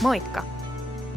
Moikka!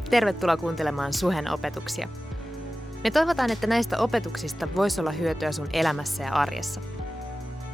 Tervetuloa kuuntelemaan Suhen opetuksia. Me toivotaan, että näistä opetuksista voisi olla hyötyä sun elämässä ja arjessa.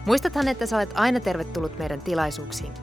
Muistathan, että sä olet aina tervetullut meidän tilaisuuksiin.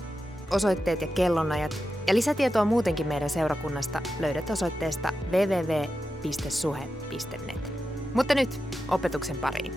Osoitteet ja kellonajat ja lisätietoa muutenkin meidän seurakunnasta löydät osoitteesta www.suhe.net. Mutta nyt opetuksen pariin.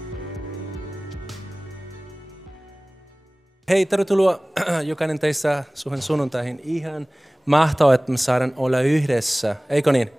Hei, tervetuloa jokainen teistä suhen sunnuntaihin. Ihan mahtavaa, että me saadaan olla yhdessä, eikö niin?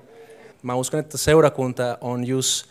Mä uskon, että seurakunta on just,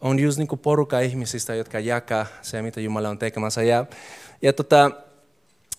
on just niin porukka ihmisistä, jotka jakaa se, mitä Jumala on tekemässä. Ja, ja tota,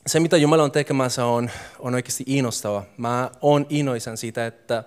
se, mitä Jumala on tekemässä, on, on oikeasti innostava. Mä oon innoisan siitä, että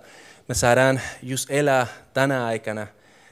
me saadaan just elää tänä aikana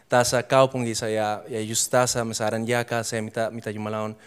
tässä kaupungissa ja, ja just tässä me saadaan jakaa se, mitä, mitä Jumala on,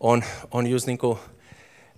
on, on just niin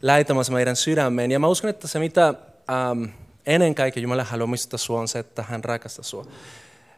lähetämässä meidän sydämeen. Ja mä uskon, että se, mitä ähm, ennen kaikkea Jumala haluaa muistuttaa sinua on se, että hän rakastaa sinua.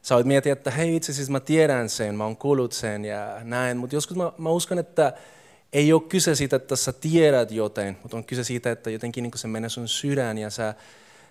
Sä voit miettiä, että hei itse asiassa mä tiedän sen, mä oon kuullut sen ja näin, mutta joskus mä, mä uskon, että ei ole kyse siitä, että sä tiedät jotain, mutta on kyse siitä, että jotenkin niin se menee sun sydän ja sä,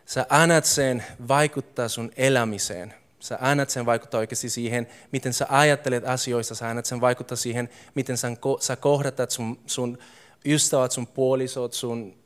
sä annat sen vaikuttaa sun elämiseen. Sä annat sen vaikuttaa oikeasti siihen, miten sä ajattelet asioista, sä annat sen vaikuttaa siihen, miten sä, sä kohdatat sun, sun ystävät, sun puolisot, sun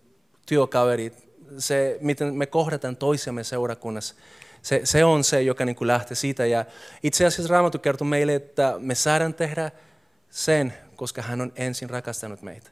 työkaverit, se, miten me kohdataan toisiamme seurakunnassa, se, se on se, joka niin kuin lähtee siitä. Ja itse asiassa Raamattu kertoo meille, että me saadaan tehdä sen, koska hän on ensin rakastanut meitä.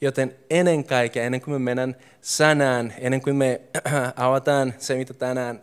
Joten ennen kaikkea, ennen kuin me mennään sanaan, ennen kuin me avataan se, mitä tänään,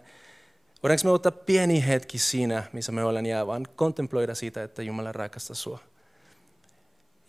voidaanko me ottaa pieni hetki siinä, missä me ollaan, ja vaan kontemploida siitä, että Jumala rakastaa sinua.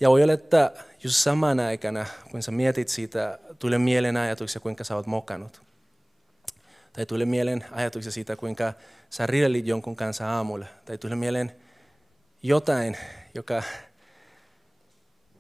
Ja voi olla, että just samana aikana, kun sä mietit siitä, tulee mieleen ajatuksia, kuinka sä oot mokannut. Tai tulee mieleen ajatuksia siitä, kuinka sä riidelit jonkun kanssa aamulla. Tai tulee mieleen jotain, joka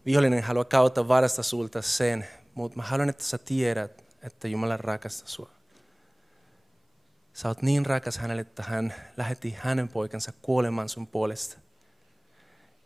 vihollinen haluaa kautta varasta sulta sen, mutta mä haluan, että sä tiedät, että Jumala rakastaa sua. Sä oot niin rakas hänelle, että hän lähetti hänen poikansa kuolemaan sun puolesta,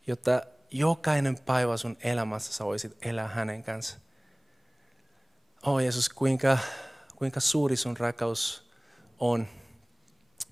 jotta jokainen päivä sun elämässä sä voisit elää hänen kanssa. Oh Jeesus, kuinka, kuinka suuri sun rakkaus on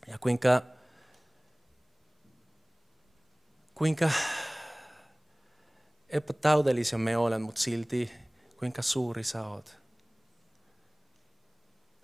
ja kuinka, kuinka epätaudellisia me olemme, mutta silti kuinka suuri sä oot.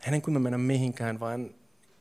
Ennen kuin me mennään mihinkään, vaan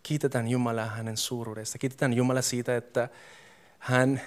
kiitetään Jumalaa hänen suuruudesta. Kiitetään Jumalaa siitä, että hän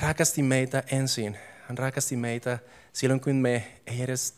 rakasti meitä ensin. Hän rakasti meitä silloin, kun me ei edes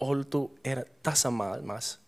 oltu tasamaailmassa.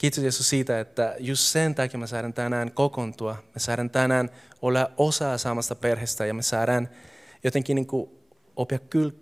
Kiitos Jeesus siitä, että just sen takia me saadaan tänään kokoontua. Me saadaan tänään olla osa samasta perheestä ja me saadaan jotenkin niin kuin oppia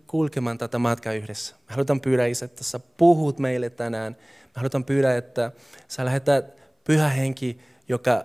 kulkemaan tätä matkaa yhdessä. Me halutaan pyydä Isä, että sä puhut meille tänään. Me halutaan pyydä, että sä lähetät pyhä henki, joka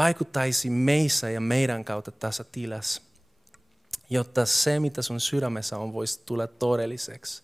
vaikuttaisi meissä ja meidän kautta tässä tilassa, jotta se, mitä sun sydämessä on, voisi tulla todelliseksi.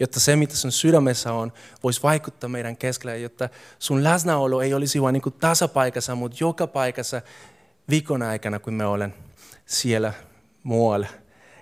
Jotta se, mitä sun sydämessä on, voisi vaikuttaa meidän keskellä, jotta sun läsnäolo ei olisi vain niin tasapaikassa, mutta joka paikassa viikon aikana, kun me olen siellä muualla.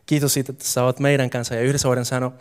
Kiitos siitä, että sä oot meidän kanssa ja yhdessä voidaan sanoa,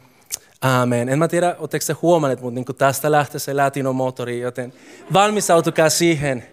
Aamen. En mä tiedä, oletteko te huomanneet, mutta niin tästä lähtee se latinomotori, joten valmistautukaa siihen,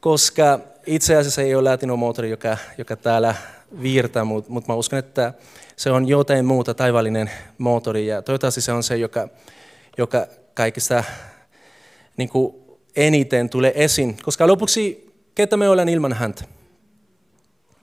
koska itse asiassa ei ole latinomoottori, joka, joka täällä viirtää, mutta mut mä uskon, että se on jotain muuta taivallinen moottori ja toivottavasti se on se, joka, joka kaikista niin kuin eniten tulee esiin. Koska lopuksi, ketä me ollaan ilman häntä?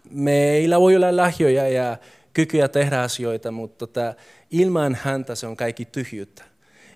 Meillä voi olla lahjoja ja kykyjä tehdä asioita, mutta tota, ilman häntä se on kaikki tyhjyyttä.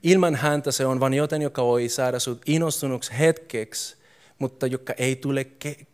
Ilman häntä se on vain jotain, joka voi saada sinut innostunuksi hetkeksi, mutta joka ei tule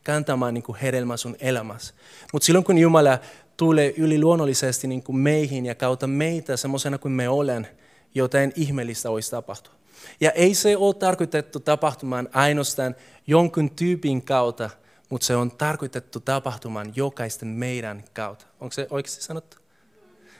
kantamaan niin hedelmää sun elämässä. Mutta silloin kun Jumala tulee yliluonnollisesti niin kuin meihin ja kautta meitä semmoisena kuin me olen, jotain ihmeellistä voisi tapahtua. Ja ei se ole tarkoitettu tapahtumaan ainoastaan jonkun tyypin kautta, mutta se on tarkoitettu tapahtumaan jokaisten meidän kautta. Onko se oikeasti sanottu?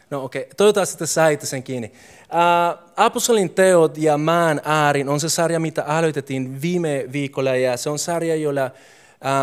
No okei, okay. toivottavasti että saitte sen kiinni. Uh, Apostolin teot ja maan äärin on se sarja, mitä aloitettiin viime viikolla ja se on sarja, jolla uh,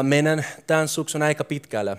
mennään tämän suksun aika pitkällä.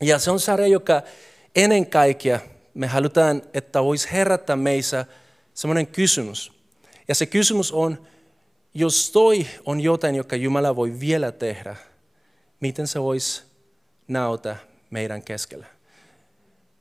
Ja se on sarja, joka ennen kaikkea me halutaan, että voisi herättää meissä semmoinen kysymys. Ja se kysymys on, jos toi on jotain, joka Jumala voi vielä tehdä, miten se voisi nauta meidän keskellä.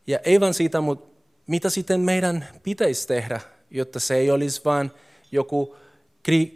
Ja ei vain siitä, mutta mitä sitten meidän pitäisi tehdä, jotta se ei olisi vain joku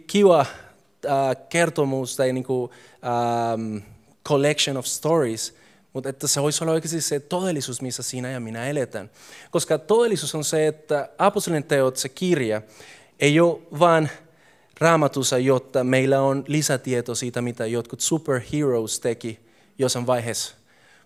kiva äh, kertomus tai niinku, ähm, collection of stories, mutta että se voisi olla oikeasti se todellisuus, missä sinä ja minä eletään. Koska todellisuus on se, että apostolien teot, se kirja, ei ole vain raamatussa, jotta meillä on lisätieto siitä, mitä jotkut superheroes teki jossain vaiheessa.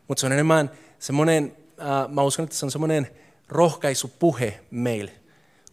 Mutta se on enemmän semmoinen, äh, mä uskon, että se on semmoinen rohkaisupuhe meille.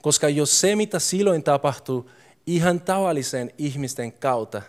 Koska jos se, mitä silloin tapahtuu ihan tavallisen ihmisten kautta,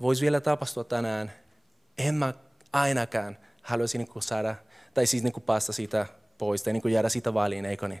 voisi vielä tapahtua tänään, en mä ainakaan haluaisi niin kuin saada, tai siis niin kuin päästä siitä pois, tai niin kuin jäädä siitä väliin, eikö niin?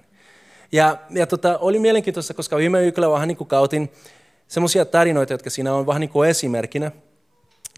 Ja, ja tota, oli mielenkiintoista, koska viime viikolla vähän niin kuin kautin semmoisia tarinoita, jotka siinä on vähän niin kuin esimerkkinä.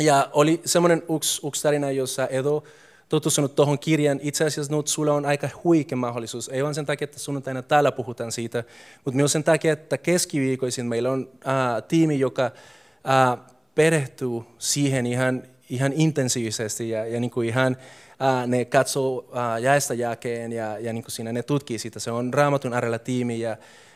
Ja oli semmoinen yksi, yksi tarina, jossa Edo tutustunut tuohon kirjaan. Itse asiassa nyt sulla on aika huikea mahdollisuus. Ei vain sen takia, että sunnuntaina täällä puhutaan siitä, mutta myös sen takia, että keskiviikoisin meillä on äh, tiimi, joka äh, perehtyy siihen ihan, ihan intensiivisesti ja, ja niin kuin ihan äh, ne katsoo äh, jäistä jälkeen ja, ja niin kuin siinä ne tutkii sitä. Se on raamatun äärellä tiimi ja,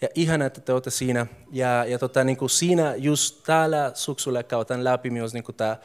ja ihana, että te olette siinä. Ja, ja tota, niin kuin siinä just täällä suksulla kautta läpi myös niin tämä,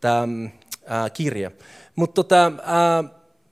tämä kirja. Mutta tota,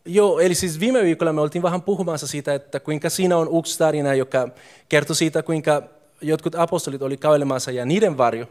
joo, eli siis viime viikolla me oltiin vähän puhumassa siitä, että kuinka siinä on yksi tarina, joka kertoo siitä, kuinka jotkut apostolit oli kävelemässä ja niiden varjo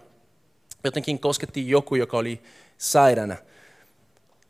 jotenkin kosketti joku, joka oli sairaana.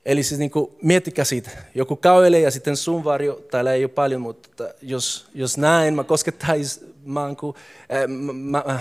Eli siis niin miettikää siitä, joku kävelee ja sitten sun varjo, täällä ei ole paljon, mutta jos, jos näin, mä koskettaisin, mä oon kuin, äh, mä, äh.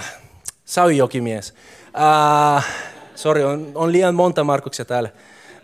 Äh, sorry, on, on liian monta Markuksia täällä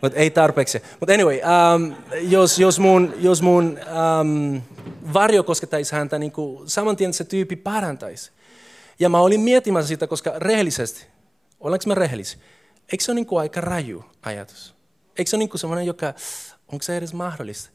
mutta ei tarpeeksi. Mutta anyway, um, jos, jos mun, jos mun um, varjo koskettaisi häntä, niin saman tien se tyyppi parantaisi. Ja mä olin miettimässä sitä, koska rehellisesti, ollaanko me rehellisiä, eikö se ole niin kuin aika raju ajatus? Eikö se ole niin kuin sellainen, joka, onko se edes mahdollista?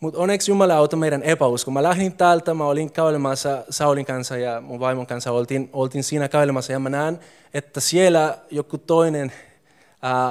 Mutta onneksi Jumala auttoi meidän epäusko. Mä lähdin täältä, mä olin kävelemässä Saulin kanssa ja mun vaimon kanssa oltiin, oltiin siinä kävelemässä ja mä näen, että siellä joku toinen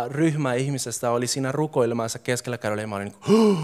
ryhmä ihmisestä oli siinä rukoilemassa keskellä ja mä olin niin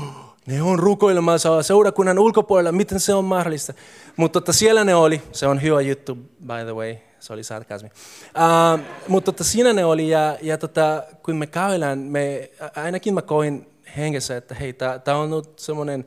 ne on rukoilemassa seurakunnan ulkopuolella, miten se on mahdollista. Mutta tota, siellä ne oli, se on hyvä juttu, by the way, se oli sarkasmi. Uh, mutta tota, siinä ne oli, ja, ja tota, kun me käydään, me, ainakin mä koin hengessä, että hei, tämä on nyt semmoinen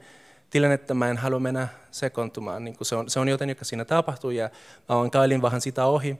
tilanne, että mä en halua mennä sekoontumaan. Niin se, on, se on jotain, joka siinä tapahtuu, ja mä vaan käylin vähän sitä ohi.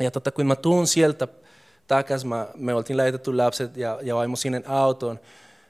Ja tota, kun mä tuun sieltä takas. Mä, me oltiin lähetetty lapset ja, ja vaimo sinne autoon.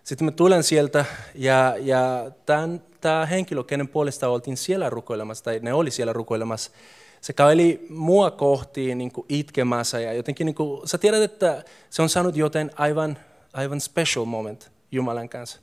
Sitten mä tulen sieltä ja, ja tämä henkilö, kenen puolesta oltiin siellä rukoilemassa, tai ne oli siellä rukoilemassa, se käveli mua kohti niin kuin itkemässä ja jotenkin, niin kuin, sä tiedät, että se on saanut joten aivan, aivan special moment Jumalan kanssa.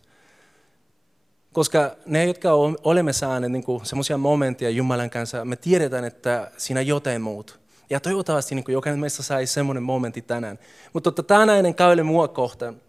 Koska ne, jotka olemme saaneet niin semmoisia momentteja Jumalan kanssa, me tiedetään, että siinä jotain muut. Ja toivottavasti niin jokainen meistä sai semmoinen momentti tänään. Mutta totta, tämä nainen käveli mua kohtaan.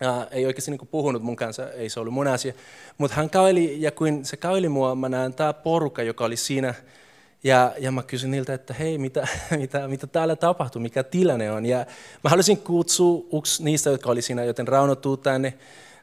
Ja ei oikeasti niin puhunut mun kanssa, ei se ollut mun asia. Mutta hän käveli, ja kun se käveli mua, mä näen tämä porukka, joka oli siinä. Ja, ja mä kysyin niiltä, että hei, mitä, mitä, mitä täällä tapahtuu, mikä tilanne on. Ja mä halusin kutsua yksi niistä, jotka oli siinä, joten Rauno tuu tänne.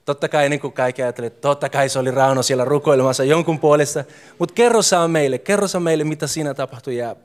Totta kai niin kuin kaikki ajattelivat, että totta kai se oli Rauno siellä rukoilemassa jonkun puolesta. Mutta kerro saa meille, kerro saa meille, mitä siinä tapahtui. Ja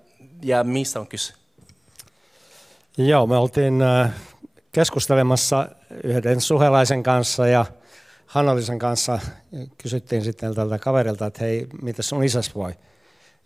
ja mistä on kyse? Joo, me oltiin äh, keskustelemassa yhden suhelaisen kanssa ja Hannolisen kanssa kysyttiin sitten tältä kaverilta, että hei, mitä sun isäs voi?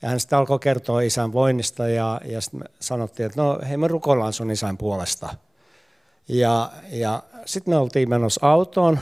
Ja hän sitten alkoi kertoa isän voinnista ja, ja sitten sanottiin, että no hei me rukoillaan sun isän puolesta. Ja, ja sitten me oltiin menossa autoon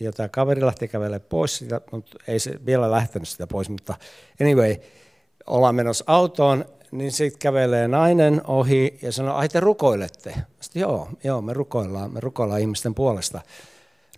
ja tämä kaveri lähti kävelemään pois mutta ei se vielä lähtenyt sitä pois, mutta anyway, ollaan menossa autoon niin sitten kävelee nainen ohi ja sanoo, ai te rukoilette. Sitten, joo, joo, me rukoillaan, me rukoillaan ihmisten puolesta.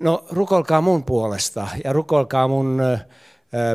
No rukolkaa mun puolesta ja rukolkaa mun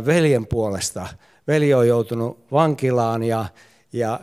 veljen puolesta. Veli on joutunut vankilaan ja, ja,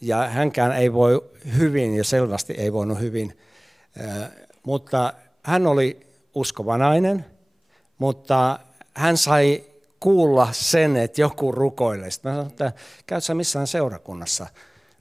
ja hänkään ei voi hyvin ja selvästi ei voinut hyvin. Mutta hän oli uskova nainen, mutta hän sai kuulla sen, että joku rukoilee. Sitten mä sanoin, että käyt sä missään seurakunnassa?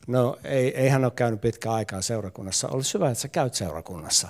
No ei, ei hän ole käynyt pitkään aikaa seurakunnassa. Olisi hyvä, että sä käyt seurakunnassa.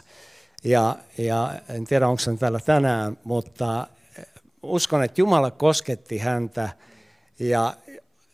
Ja, ja en tiedä, onko hän täällä tänään, mutta uskon, että Jumala kosketti häntä. Ja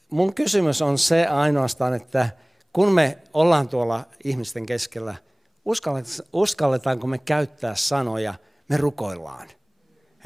mun kysymys on se ainoastaan, että kun me ollaan tuolla ihmisten keskellä, uskalletaanko me käyttää sanoja, me rukoillaan.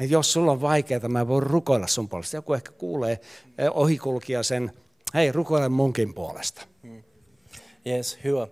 Et jos sulla on vaikeaa, mä voin rukoilla sun puolesta. Joku ehkä kuulee eh, ohikulkija sen, hei rukoile munkin puolesta. Hmm. Yes, hyvä.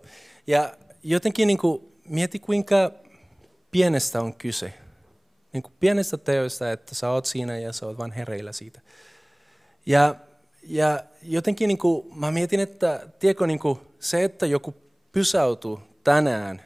Ja jotenkin niin kuin, mieti kuinka pienestä on kyse. Niin kuin pienestä teoista, että sä oot siinä ja sä oot vain hereillä siitä. Ja, ja jotenkin niin kuin, mä mietin, että tiedätkö, niin kuin, se, että joku pysäytuu tänään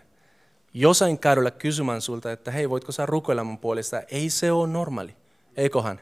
jossain kadulla kysymään sulta, että hei, voitko sä rukoilla mun puolesta, ei se ole normaali, eiköhän?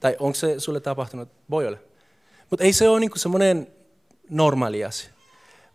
Tai onko se sulle tapahtunut? Voi olla. Mutta ei se ole niinku semmoinen normaali asia.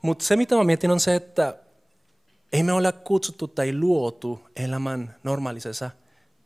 Mutta se, mitä mä mietin, on se, että ei me olla kutsuttu tai luotu elämän normaalisessa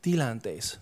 tilanteissa.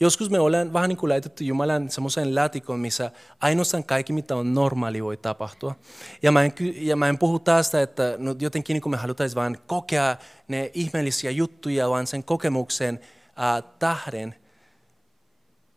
Joskus me ollaan vähän niin kuin laitettu Jumalan semmoiseen laatikon, missä ainoastaan kaikki, mitä on normaali, voi tapahtua. Ja mä en, ja mä en puhu tästä, että no jotenkin niin kuin me halutaisiin vain kokea ne ihmeellisiä juttuja, vaan sen kokemuksen äh, tähden.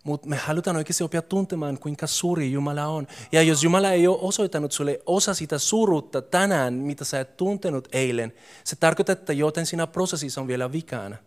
Mutta me halutaan oikeasti oppia tuntemaan, kuinka suuri Jumala on. Ja jos Jumala ei ole osoittanut sulle osa sitä surutta tänään, mitä sä et tuntenut eilen, se tarkoittaa, että joten siinä prosessissa on vielä vikana.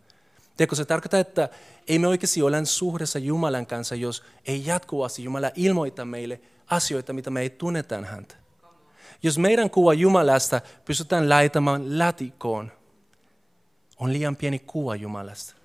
Tiedätkö, se tarkoittaa, että ei me oikeasti ole suhdessa Jumalan kanssa, jos ei jatkuvasti Jumala ilmoita meille asioita, mitä me ei tunnetaan häntä. Jos meidän kuva Jumalasta pystytään laitamaan latikoon, on liian pieni kuva Jumalasta.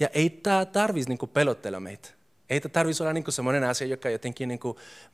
Ja ei tämä tarvitsisi niin pelottella meitä. Ei tarvitsisi olla niin sellainen asia, joka jotenkin niin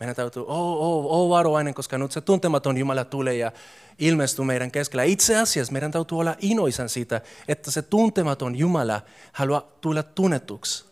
meidän täytyy, oh, oh, oh, varovainen, koska nyt se tuntematon Jumala tulee ja ilmestyy meidän keskellä. Itse asiassa meidän täytyy olla inoisan siitä, että se tuntematon Jumala haluaa tulla tunnetuksi.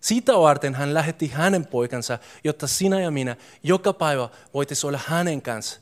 Siitä varten hän lähetti hänen poikansa, jotta sinä ja minä joka päivä voitaisiin olla hänen kanssa.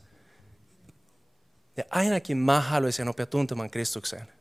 Ja ainakin mä haluaisin oppia tuntemaan Kristuksen.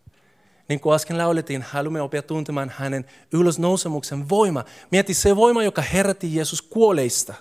Niin kuin äsken laulettiin, haluamme oppia tuntemaan hänen ylösnousemuksen voima. Mieti se voima, joka herätti Jeesus kuoleista,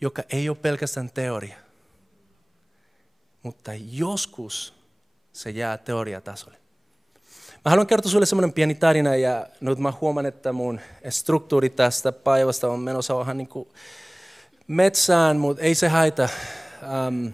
joka ei ole pelkästään teoria. Mutta joskus se jää teoriatasolle. Mä haluan kertoa sinulle semmoinen pieni tarina ja nyt mä huomaan, että mun struktuuri tästä päivästä on menossa vähän niin kuin metsään, mutta ei se haita. Um,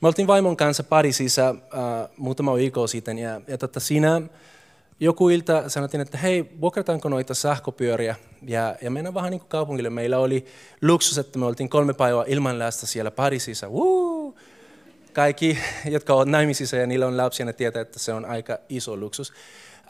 me oltiin vaimon kanssa Pariisissa uh, muutama viikko sitten ja, ja tota, siinä joku ilta sanottiin, että hei, vuokrataanko noita sähköpyöriä? Ja, ja mennään vähän niin kuin kaupungille. Meillä oli luksus, että me oltiin kolme päivää ilman lasta siellä Pariisissa. Woo! Kaikki, jotka ovat naimisissa ja niillä on lapsia, ne tietää, että se on aika iso luksus.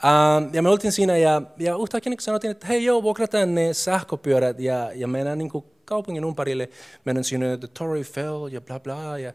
Um, ja me oltiin siinä ja, ja yhtäkkiä niin sanottiin, että hei joo, vuokrataan ne sähköpyörät ja, ja mennään niin kuin kaupungin ympärille. Mennään sinne The Torrey Eiffel ja bla bla. Ja,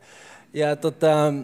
ja tota,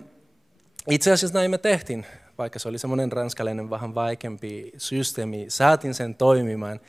itse asiassa näin me tehtiin, vaikka se oli semmoinen ranskalainen vähän vaikeampi systeemi. Saatiin sen toimimaan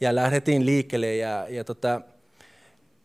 ja lähdettiin liikkeelle. Ja, ja tota,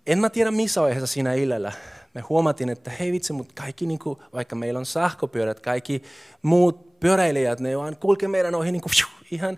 en mä tiedä missä vaiheessa siinä illalla me huomattiin, että hei vitsi, mutta kaikki, niin kuin, vaikka meillä on sähköpyörät, kaikki muut pyöräilijät, ne vaan kulkee meidän ohi niin kuin, ihan,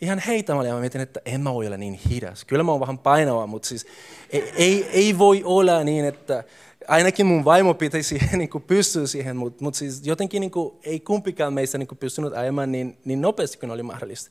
ihan heitämällä. Ja mä mietin, että en mä voi olla niin hidas. Kyllä mä oon vähän painava, mutta siis ei, ei, ei voi olla niin, että ainakin mun vaimo pitäisi niin kuin pystyä siihen, mutta, mutta siis jotenkin niin kuin, ei kumpikaan meistä niin kuin pystynyt ajamaan niin, niin nopeasti kuin oli mahdollista.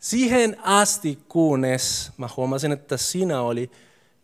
Siihen asti, kunnes mä huomasin, että siinä oli,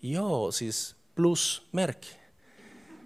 joo, siis plusmerkki.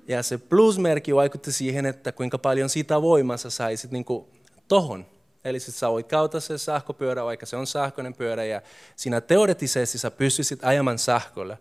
Ja se plusmerkki vaikutti siihen, että kuinka paljon sitä voimassa saisit niin kuin tohon. Eli sit sä voit kautta se sähköpyörä, vaikka se on sähköinen pyörä, ja siinä teoreettisesti sä pystyisit ajamaan sähköllä.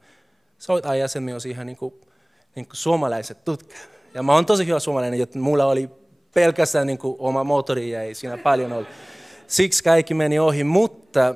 Sä voit ajaa sen myös ihan niin kuin niin suomalaiset tutka. Ja mä oon tosi hyvä suomalainen, jotta mulla oli pelkästään niin oma moottori ja ei siinä paljon ollut. Siksi kaikki meni ohi, mutta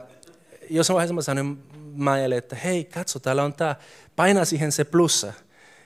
jossain vaiheessa mä sanoin Maijalle, että hei, katso, täällä on tämä, paina siihen se plussa.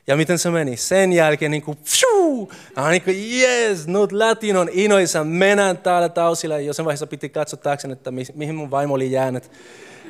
Ja miten se meni? Sen jälkeen niin kuin, pshuu, ah, niin kuin yes, nyt Latin on inoisa, mennään täällä tausilla. Jossain vaiheessa piti katsoa taakse, että mi- mihin mun vaimo oli jäänyt.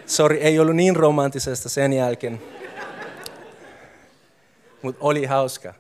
Sori, ei ollut niin romanttisesta sen jälkeen mutta oli hauska.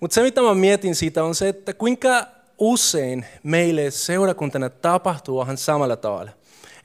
Mutta se, mitä mä mietin siitä, on se, että kuinka usein meille seurakuntana tapahtuu ihan samalla tavalla.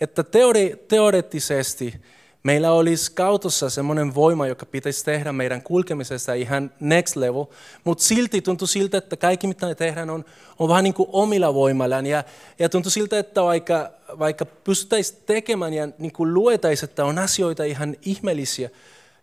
Että teori, teoreettisesti Meillä olisi kautossa semmoinen voima, joka pitäisi tehdä meidän kulkemisesta ihan next level, mutta silti tuntuu siltä, että kaikki mitä me tehdään on, on vähän niin kuin omilla voimallaan. Ja, ja tuntuu siltä, että vaikka, vaikka pystyttäisiin tekemään ja niin kuin luetaisiin, että on asioita ihan ihmeellisiä,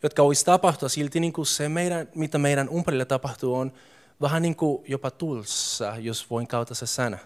jotka voisi tapahtua, silti niin kuin se, meidän, mitä meidän ympärillä tapahtuu, on vähän niin kuin jopa tulssa, jos voin kautta se sana.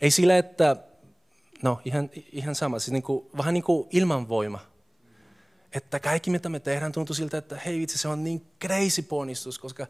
Ei sillä, että, no ihan, ihan sama, siis niin kuin, vähän niin kuin ilmanvoima että kaikki mitä me tehdään tuntuu siltä, että hei vitsi se on niin crazy ponnistus, koska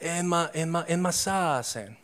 en mä, en mä, en mä saa sen.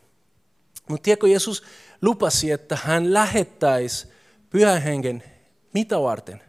Mutta tiedätkö, Jeesus lupasi, että hän lähettäisi pyhän hengen mitä varten?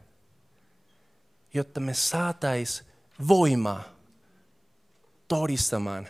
Jotta me saatais voimaa todistamaan,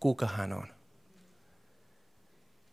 kuka hän on.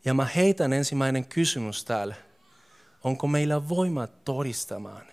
Ja mä heitän ensimmäinen kysymys täällä. Onko meillä voima todistamaan?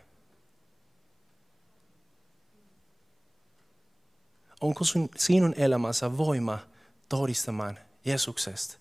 onko sun, sinun elämässä voima todistamaan Jeesuksesta?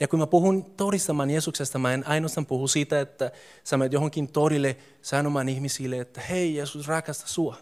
Ja kun mä puhun todistamaan Jeesuksesta, mä en ainoastaan puhu siitä, että sä menet johonkin torille sanomaan ihmisille, että hei, Jeesus rakastaa sua.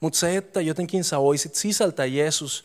Mutta se, että jotenkin sä voisit sisältää Jeesus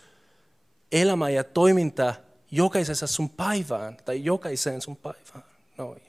elämää ja toimintaa jokaisessa sun päivään, tai jokaiseen sun päivään. Noin.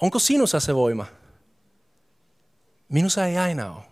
Onko sinussa se voima? Minussa ei aina ole.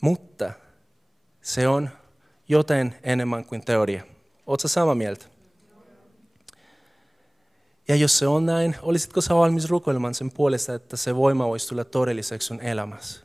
Mutta se on joten enemmän kuin teoria. Oletko samaa mieltä? Ja jos se on näin, olisitko sä valmis rukoilemaan sen puolesta, että se voima voisi tulla todelliseksi sun elämässä?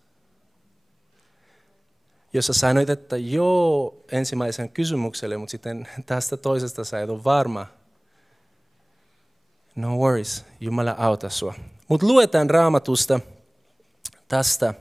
Jos sä sanoit, että joo ensimmäisen kysymykselle, mutta sitten tästä toisesta sä et ole varma, no worries, Jumala auta sua. Mutta luetaan raamatusta tästä.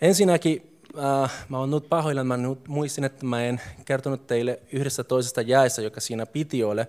Ensinnäkin äh, mä oon nyt pahoillani, mä nyt muistin, että mä en kertonut teille yhdestä toisesta jaessa, joka siinä piti olla.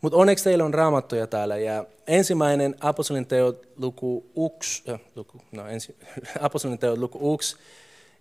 Mutta onneksi teillä on raamattuja täällä. Ja ensimmäinen apostolin teot luku 1, äh, luku, no ensi, apostolin teot luku 1,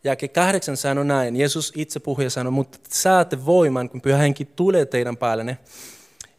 ja kahdeksan sanoi näin, Jeesus itse puhui ja sanoi, mutta saatte voiman, kun pyhä henki tulee teidän päällenne,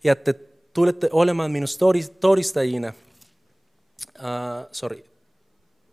ja te tulette olemaan minun todistajina, uh, sorry,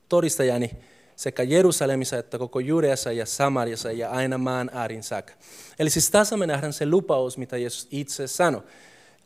todistajani, sekä Jerusalemissa että koko Judeassa ja Samariassa ja aina maan äärin saakka. Eli siis tässä me nähdään se lupaus, mitä Jeesus itse sanoi.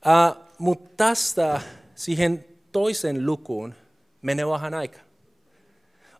Uh, Mutta tästä siihen toisen lukuun menee vähän aika.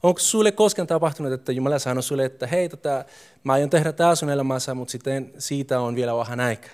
Onko sulle koskaan tapahtunut, että Jumala sanoi sulle, että hei, tota, mä aion tehdä tämä sun elämässä, mutta sitten siitä on vielä vähän aika.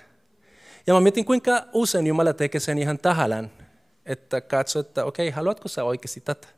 Ja mä mietin, kuinka usein Jumala tekee sen ihan tahallään, että katso, että okei, okay, haluatko sä oikeasti tätä?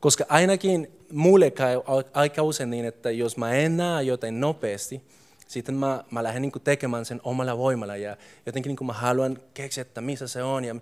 Koska ainakin mulle käy aika usein niin, että jos mä en näe jotain nopeasti, sitten mä, mä lähden niin tekemään sen omalla voimalla ja jotenkin niin mä haluan keksiä, että missä se on. Ja,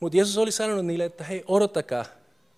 mutta Jeesus oli sanonut niille, että hei, odottakaa,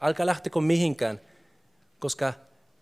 älkää lähtekö mihinkään, koska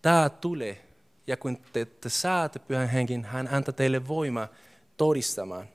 tämä tulee. Ja kun te, te saatte pyhän henkin, hän antaa teille voimaa todistamaan.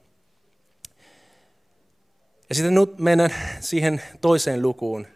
Ja sitten nyt mennään siihen toiseen lukuun,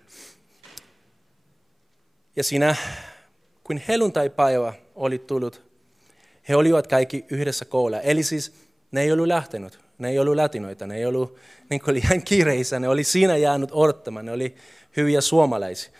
ja siinä, kun helluntaipäivä oli tullut, he olivat kaikki yhdessä koolla. Eli siis ne ei ollut lähtenyt, ne ei ollut latinoita, ne ei ollut niin kuin liian kiireissä, ne oli siinä jäänyt odottamaan, ne oli hyviä suomalaisia.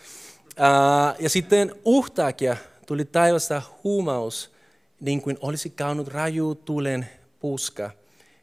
ja sitten uhtakia tuli taivasta huumaus, niin kuin olisi käynyt raju tulen puska,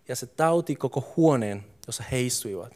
ja se tauti koko huoneen, jossa he istuivat.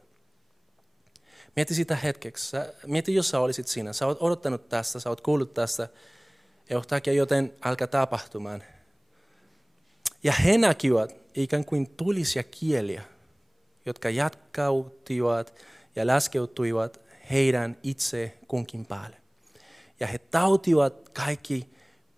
Mieti sitä hetkeksi. mieti, jos sä olisit siinä. Sä oot odottanut tästä, sä oot kuullut tästä. Ja yhtäkkiä joten alkaa tapahtumaan. Ja he näkivät ikään kuin tulisia kieliä, jotka jatkautivat ja laskeutuivat heidän itse kunkin päälle. Ja he tautivat kaikki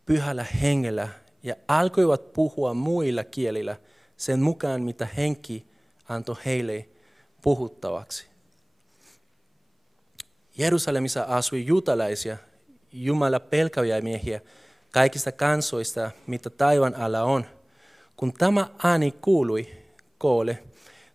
pyhällä hengellä ja alkoivat puhua muilla kielillä sen mukaan, mitä henki antoi heille puhuttavaksi. Jerusalemissa asui juutalaisia, Jumala pelkäviä miehiä kaikista kansoista, mitä taivan alla on. Kun tämä ääni kuului koolle,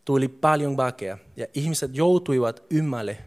tuli paljon väkeä ja ihmiset joutuivat ymmälle,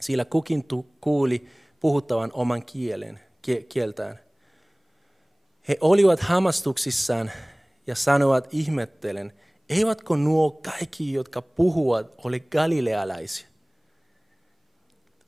sillä kukin kuuli puhuttavan oman kielen, kieltään. He olivat hamastuksissaan ja sanoivat ihmettelen, eivätkö nuo kaikki, jotka puhuvat, ole galilealaisia?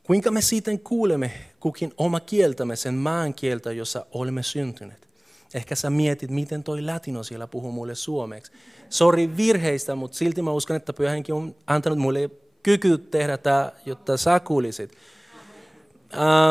Kuinka me sitten kuulemme kukin oma kieltämme, sen maan kieltä, jossa olemme syntyneet? Ehkä sä mietit, miten toi latino siellä puhuu mulle suomeksi. Sori virheistä, mutta silti mä uskon, että pyhänkin on antanut mulle kyky tehdä tämä, jotta sä kuulisit.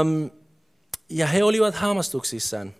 Um, ja he olivat hamastuksissaan.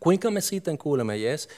Kuinka me sitten kuulemme, jes?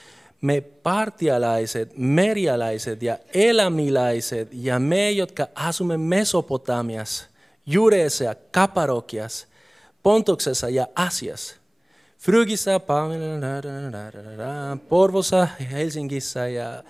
Me partialaiset, merialaiset ja elämiläiset ja me, jotka asumme Mesopotamiassa, Judeessa ja Kaparokiassa, Pontuksessa ja Asiassa, Frygissa, Porvossa, Helsingissä ja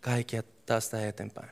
kaikkia tästä eteenpäin.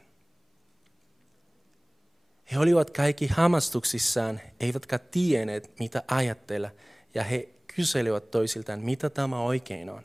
He olivat kaikki hamastuksissaan, eivätkä tienneet mitä ajatella, ja he kyselivät toisiltaan, mitä tämä oikein on.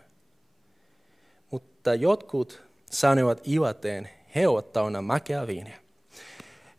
Mutta jotkut sanoivat ivateen, he ovat täynnä makea viiniä.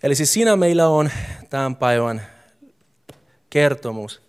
Eli siis siinä meillä on tämän päivän kertomus.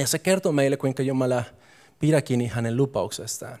Ja se kertoo meille, kuinka Jumala pidä kiinni hänen lupauksestaan.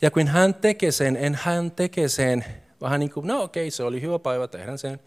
Ja kun hän tekee sen, en hän tekee sen vähän niin kuin, no okei, okay, se oli hyvä päivä, tehdään sen.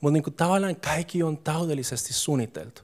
Mutta niin kuin, tavallaan kaikki on täydellisesti suunniteltu.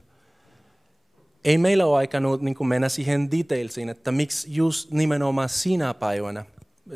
Ei meillä ole aikaa niin kuin mennä siihen detailsiin, että miksi just nimenomaan sinä päivänä.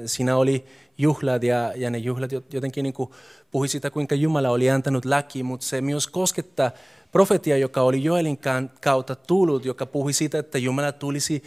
Siinä oli juhlat ja, ja ne juhlat jotenkin niin kuin puhui sitä, kuinka Jumala oli antanut laki, mutta se myös koskettaa profetia, joka oli Joelin kautta tullut, joka puhui siitä, että Jumala tulisi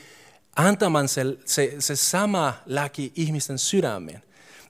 antamaan se, se, se sama laki ihmisten sydämeen.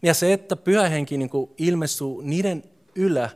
Ja se, että pyhä henki niin ilmestyy niiden ylä,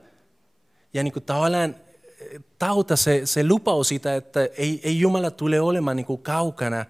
ja niin kuin tavallaan eh, tauta se, se lupaus siitä, että ei, ei Jumala tule olemaan niin kuin kaukana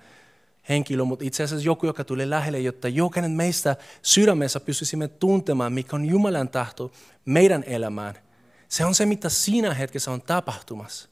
henkilö, mutta itse asiassa joku, joka tulee lähelle, jotta jokainen meistä sydämessä pystyisimme tuntemaan, mikä on Jumalan tahto meidän elämään. Se on se, mitä siinä hetkessä on tapahtumassa.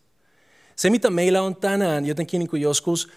Se, mitä meillä on tänään, jotenkin niin kuin joskus,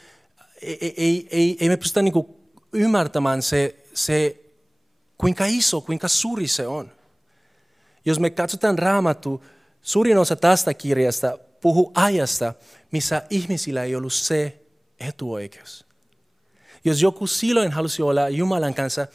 ei, ei, ei, ei me pystytä niin kuin ymmärtämään se, se, kuinka iso, kuinka suuri se on. Jos me katsotaan raamattu, Suurin osa tästä kirjasta puhuu ajasta, missä ihmisillä ei ollut se etuoikeus. Jos joku silloin halusi olla Jumalan kanssa,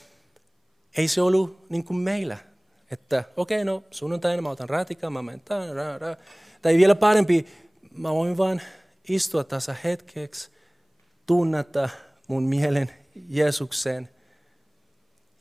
ei se ollut niin kuin meillä. Että okei, okay, no sunnuntaina mä otan ratikan, mä menen tämän, ra, ra. Tai vielä parempi, mä voin vaan istua tässä hetkeksi, tunnata mun mielen Jeesukseen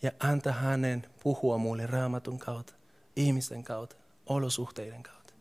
ja antaa hänen puhua mulle raamatun kautta, ihmisten kautta, olosuhteiden kautta.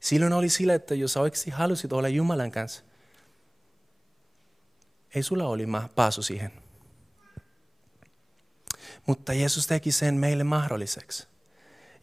Silloin oli sillä, että jos oikeasti halusit olla Jumalan kanssa, ei sulla oli pääsy siihen. Mutta Jeesus teki sen meille mahdolliseksi.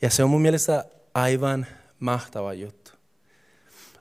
Ja se on mun mielestä aivan mahtava juttu.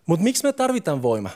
Mutta miksi me tarvitaan voima?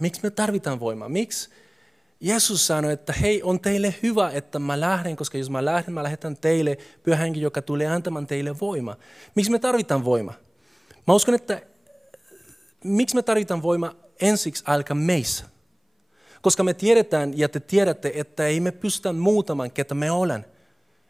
Miksi me tarvitaan voima? Miksi Jeesus sanoi, että hei, on teille hyvä, että mä lähden, koska jos mä lähden, mä lähetän teille pyhänkin, joka tulee antamaan teille voima. Miksi me tarvitaan voima? Mä uskon, että miksi me tarvitaan voima ensiksi alkaa meissä. Koska me tiedetään ja te tiedätte, että ei me pystytä muutamaan, ketä me olen.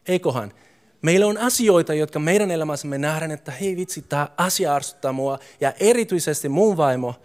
Eikohan? Meillä on asioita, jotka meidän elämässä me nähdään, että hei vitsi, tämä asia arstuttaa mua. Ja erityisesti mun vaimo.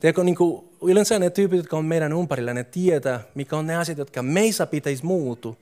Tiedätkö, niin kuin yleensä ne tyypit, jotka on meidän ympärillä, ne tietää, mikä on ne asiat, jotka meissä pitäisi muutu.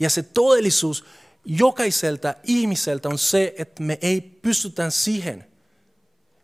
Ja se todellisuus jokaiselta ihmiseltä on se, että me ei pystytä siihen –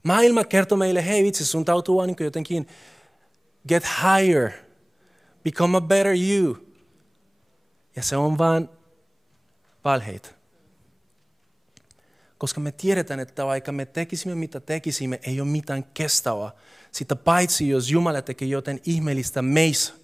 Maailma kertoo meille, hei vitsi, sun täytyy niin jotenkin get higher, become a better you. Ja se on vaan valheita. Koska me tiedetään, että vaikka me tekisimme mitä tekisimme, ei ole mitään kestävää. Sitä paitsi, jos Jumala tekee joten ihmeellistä meissä.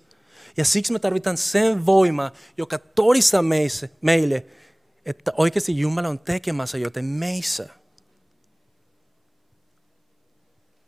Ja siksi me tarvitaan sen voima, joka todistaa meille, että oikeasti Jumala on tekemässä joten meissä.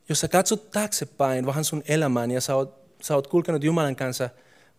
Jos sä katsot taaksepäin vähän sun elämään ja sä oot, sä oot kulkenut Jumalan kanssa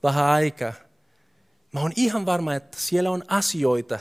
vähän aikaa, mä oon ihan varma, että siellä on asioita,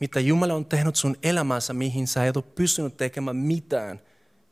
mitä Jumala on tehnyt sun elämässä, mihin sä et ole pystynyt tekemään mitään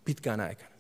pitkään aikana.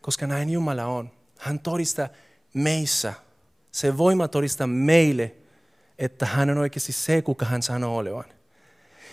Koska näin Jumala on. Hän todistaa meissä. Se voima todistaa meille, että hän on oikeasti se, kuka hän sanoo olevan.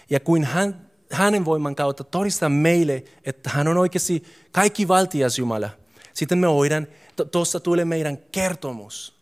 Ja kun hän hänen voiman kautta todistaa meille, että hän on oikeasti kaikki valtias Jumala. Sitten me voidaan, tuossa tulee meidän kertomus.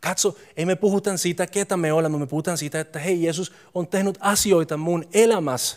Katso, ei me puhuta siitä, ketä me olemme, me puhutaan siitä, että hei, Jeesus on tehnyt asioita mun elämässä,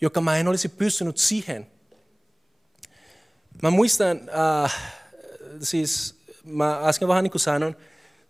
joka mä en olisi pystynyt siihen. Mä muistan, äh, siis mä äsken vähän niin kuin sanon,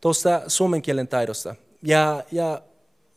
tuosta suomen kielen taidosta. Ja, ja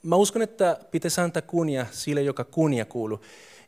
mä uskon, että pitäisi antaa kunnia sille, joka kunnia kuuluu.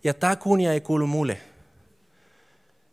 Ja tämä kunnia ei kuulu mulle.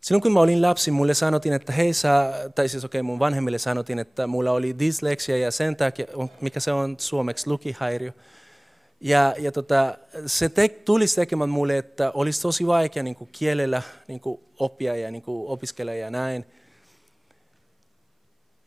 Silloin kun mä olin lapsi, mulle sanottiin, että hei sä, tai siis okei, okay, mun vanhemmille sanottiin, että mulla oli dysleksia ja sen takia, mikä se on suomeksi, lukihäiriö. Ja, ja tota, se te, tulisi tekemään mulle, että olisi tosi vaikea niin kuin kielellä niin kuin oppia ja niin kuin opiskella ja näin.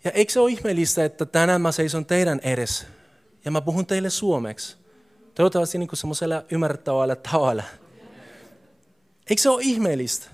Ja eikö se ole ihmeellistä, että tänään mä seison teidän edessä ja mä puhun teille suomeksi. Toivottavasti niin semmoisella ymmärrettävällä tavalla. Eikö se ole ihmeellistä?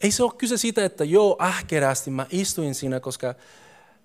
Ei se ole kyse siitä, että joo, ahkerästi mä istuin siinä, koska,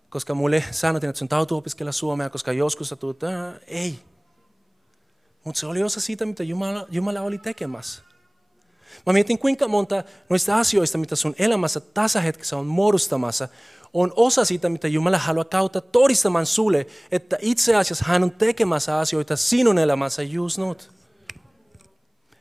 koska mulle sanottiin, että sun täytyy opiskella suomea, koska joskus sä tulet, ei. Mutta se oli osa siitä, mitä Jumala, Jumala oli tekemässä. Mä mietin, kuinka monta noista asioista, mitä sun elämässä tasahetkessä on muodostamassa, on osa siitä, mitä Jumala haluaa kautta todistamaan sulle, että itse asiassa hän on tekemässä asioita sinun elämässä just nyt.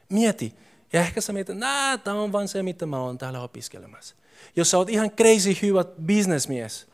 Mieti. Ja ehkä sä mietit, että tämä on vain se, mitä mä oon täällä opiskelemassa. Jos sä oot ihan crazy hyvä businessmies,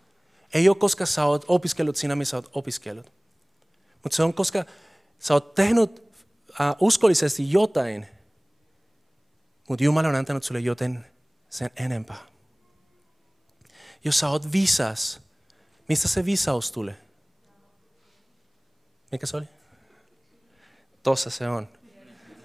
ei ole koska sä oot opiskellut siinä, missä oot opiskellut. Mutta se on koska sä oot tehnyt uh, uskollisesti jotain, mutta Jumala on antanut sulle joten sen enempää. Jos sä oot visas, mistä se visaus tulee? Mikä se oli? Tossa se on.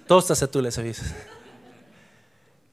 Tosta se tulee se visaus.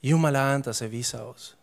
Jumala antaa se visaus.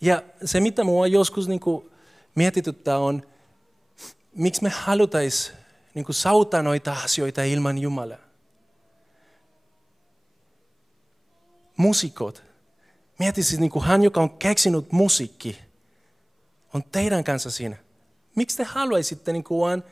Ja se, mitä mua joskus niin kuin mietityttää on, miksi me halutais niin kuin sauttaa noita asioita ilman Jumalaa. Musikot. Mieti siis niin kuin hän, joka on keksinyt musiikki, on teidän kanssa siinä. Miksi te haluaisitte niin kuin vaan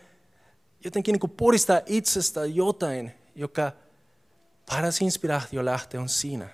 jotenkin niin kuin puristaa itsestä jotain, joka paras inspiraatio lähtee on siinä?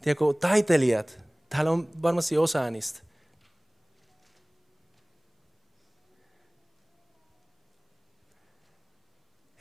Tiedätkö, taiteilijat, täällä on varmasti osa niistä.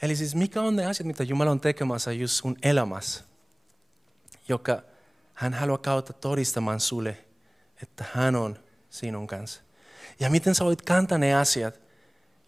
Eli siis mikä on ne asiat, mitä Jumala on tekemässä just sun elämässä, joka hän haluaa kautta todistamaan sulle, että hän on sinun kanssa. Ja miten sä voit kantaa ne asiat,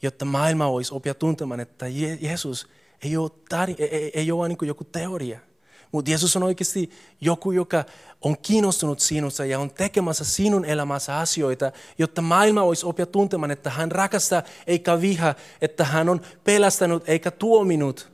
jotta maailma voisi oppia tuntemaan, että Jeesus ei ole, tari, ei, ei ole niin joku teoria. Mutta Jeesus on oikeasti joku, joka on kiinnostunut sinusta ja on tekemässä sinun elämässä asioita, jotta maailma voisi oppia tuntemaan, että hän rakastaa eikä viha, että hän on pelastanut eikä tuominut.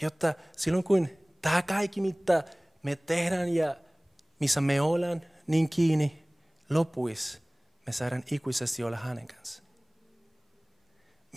Jotta silloin kun tämä kaikki, mitä me tehdään ja missä me ollaan niin kiinni, lopuisi, me saadaan ikuisesti olla hänen kanssa.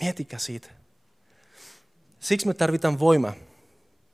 Mietikä siitä. Siksi me tarvitaan voimaa.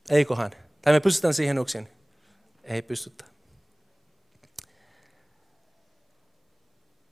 Eikohan? Tai me pystytään siihen yksin? Ei pystytä.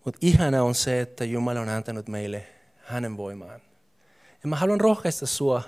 Mutta ihana on se, että Jumala on antanut meille hänen voimaan. Ja mä haluan rohkaista sua,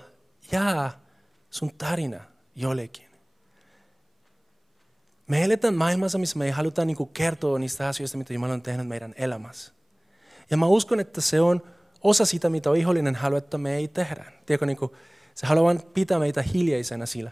jää sun tarina jollekin. Me eletään maailmassa, missä me ei haluta niin kertoa niistä asioista, mitä Jumala on tehnyt meidän elämässä. Ja mä uskon, että se on osa sitä, mitä ihollinen haluaa, että me ei tehdä. Tiedätkö, niin kuin, se haluaa pitää meitä hiljaisena sillä.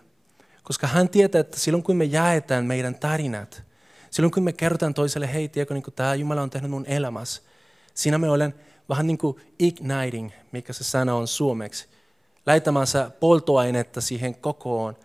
Koska hän tietää, että silloin kun me jaetaan meidän tarinat, silloin kun me kerrotaan toiselle, hei, tiedätkö, niin kuin tämä Jumala on tehnyt mun elämässä, siinä me olen vähän niin kuin igniting, mikä se sana on suomeksi, laittamansa polttoainetta siihen kokoon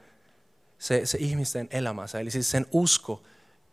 se, se ihmisten elämässä. Eli siis sen usko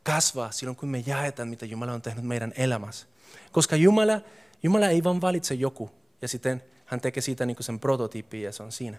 kasvaa silloin, kun me jaetaan, mitä Jumala on tehnyt meidän elämässä. Koska Jumala, Jumala ei vaan valitse joku ja sitten hän tekee siitä niin sen prototyyppi ja se on siinä.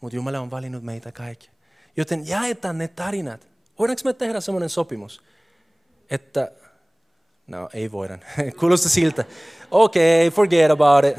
Mutta Jumala on valinnut meitä kaikki. Joten jaetaan ne tarinat. Voidaanko me tehdä semmoinen sopimus, että, no ei voida, kuulostaa siltä, okei, okay, forget about it.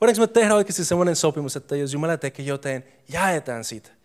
Voidaanko me tehdä oikeasti semmoinen sopimus, että jos Jumala tekee jotain, jaetaan sitä.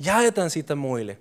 Jaetaan sitä muille.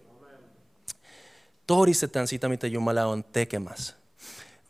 Todistetaan sitä, mitä Jumala on tekemässä.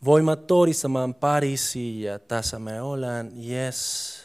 Voimme todistamaan parisi ja tässä me ollaan, yes.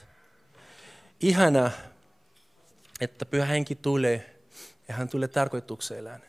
Ihana, että pyhä henki tulee ja hän tulee tarkoituksellaan.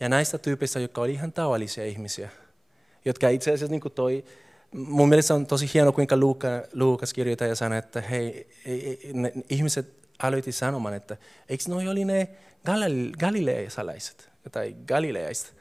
Ja näistä tyypeistä, jotka oli ihan tavallisia ihmisiä, jotka itse asiassa niin kuin toi, mun mielestä on tosi hieno, kuinka Luuka, Luukas kirjoittaa ja sanoo, että hei, ihmiset aloitin sanomaan, että eikö noi oli ne galileaisalaiset tai galileaiset.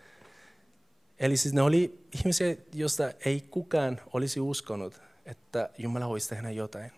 Eli siis ne oli ihmisiä, joista ei kukaan olisi uskonut, että Jumala voisi tehdä jotain.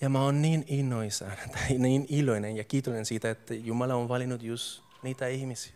Ja mä oon niin innoissaan tai niin iloinen ja kiitollinen siitä, että Jumala on valinnut just niitä ihmisiä.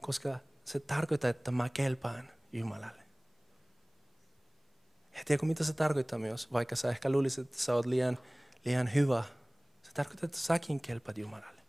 Koska se tarkoittaa, että mä kelpaan Jumalalle. Ja tiedätkö, mitä se tarkoittaa myös, vaikka sä ehkä luulisit, että sä oot liian, liian hyvä. Se tarkoittaa, että säkin kelpaat Jumalalle.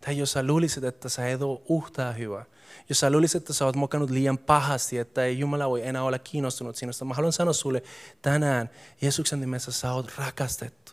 Tai jos sä luulisit, että sä et ole uhtaa hyvä. Jos sä luulisit, että sä oot mokannut liian pahasti, että ei Jumala voi enää olla kiinnostunut sinusta. Mä haluan sanoa sulle tänään, Jeesuksen nimessä sä oot rakastettu.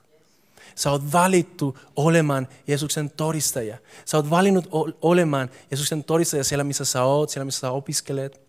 Sä oot valittu olemaan Jeesuksen todistaja. Sä oot valinnut olemaan Jeesuksen todistaja siellä, missä sä oot, siellä, missä sä opiskelet.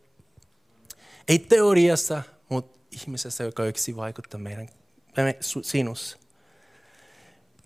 Ei teoriassa, ihmisestä, joka yksi vaikuttaa meidän, sinussa.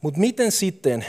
Mutta miten sitten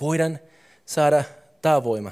voidaan saada tämä voima?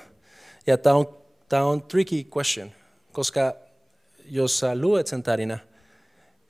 Ja tämä on, on tricky question, koska jos sä luet sen tarina,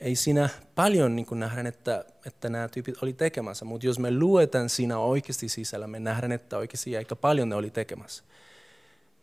ei siinä paljon niin nähdä, että, että nämä tyypit oli tekemässä, mutta jos me luetaan siinä oikeasti sisällä, me nähdään, että oikeasti aika paljon ne oli tekemässä.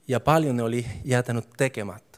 Ja paljon ne oli jätänyt tekemättä.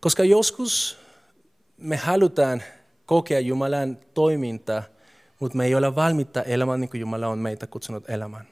Koska joskus me halutaan kokea Jumalan toimintaa, mutta me ei ole valmiita elämään niin kuin Jumala on meitä kutsunut elämään.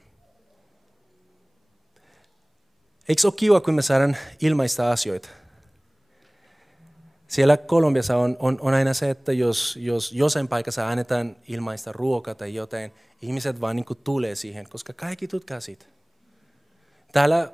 Eikö ole kiva, kun me saadaan ilmaista asioita? Siellä Kolumbiassa on, on, on aina se, että jos, jos jossain paikassa annetaan ilmaista ruokaa tai jotain, ihmiset vaan niin tulee siihen, koska kaikki tutkaa siitä. Täällä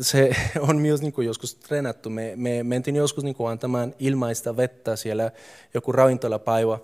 se on myös niin kuin joskus treenattu. Me, me mentiin joskus niin kuin antamaan ilmaista vettä siellä joku ravintolapäivä.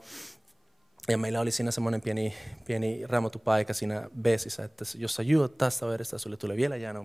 Ja meillä oli siinä semmoinen pieni, pieni paikka siinä besissä, että jos sä juot tästä vedestä, sulle tulee vielä jäänyt.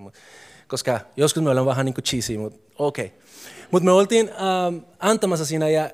Koska joskus me ollaan vähän niin kuin cheesy, mutta okei. Okay. Mutta me oltiin ähm, antamassa siinä ja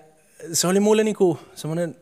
se oli mulle niin kuin semmoinen,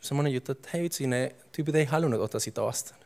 semmoinen juttu, että hei vitsi, ne tyypit ei halunnut ottaa sitä vastaan.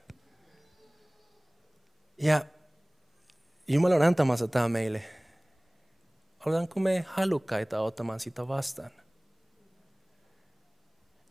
Ja Jumala on antamassa tämä meille. Oletaanko me halukkaita ottamaan sitä vastaan?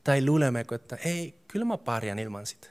Tai luulemmeko, että ei, kyllä mä pärjään ilman sitä.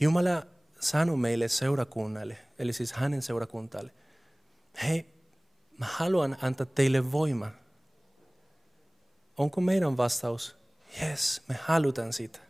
Jumala sanoi meille seurakunnalle, eli siis hänen seurakuntalle, hei, mä haluan antaa teille voima. Onko meidän vastaus, yes, me halutaan sitä.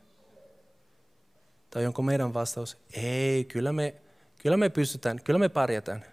Tai onko meidän vastaus, ei, kyllä me, kyllä me pystytään, kyllä me pärjätään.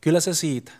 Kyllä se siitä.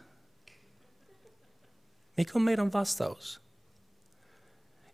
Mikä on meidän vastaus?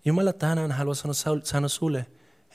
Jumala tänään haluaa sanoa, sanoa sulle,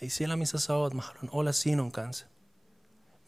hei siellä missä sä oot, mä haluan olla sinun kanssa.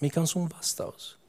Mikä on sun vastaus?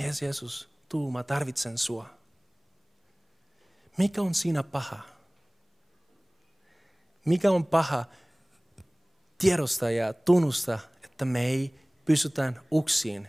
Jees Jeesus, tuu, mä tarvitsen sua. Mikä on siinä paha? Mikä on paha tiedosta ja tunnusta, että me ei pysytään uksiin?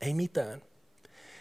Ei mitään.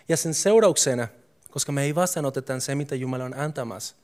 Ja sen seurauksena, koska me ei vastaanotetaan se, mitä Jumala on antamassa,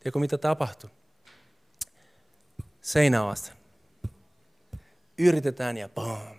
Tiedätkö mitä tapahtui? Seinä vasta. Yritetään ja bam.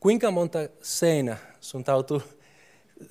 Kuinka monta seinä sun tautuu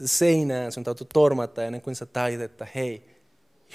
seinään, sun tautuu tormata ennen kuin sä taidat, että hei,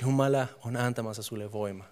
Jumala on antamassa sulle voima.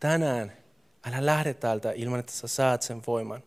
Tänään älä lähde täältä ilman, että sä saat sen voiman.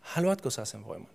Haluatko saa sen voiman?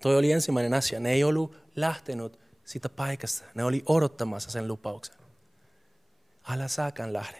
Toi oli ensimmäinen asia. Ne ei ollut lähtenyt siitä paikasta. Ne oli odottamassa sen lupauksen älä saakaan lähde.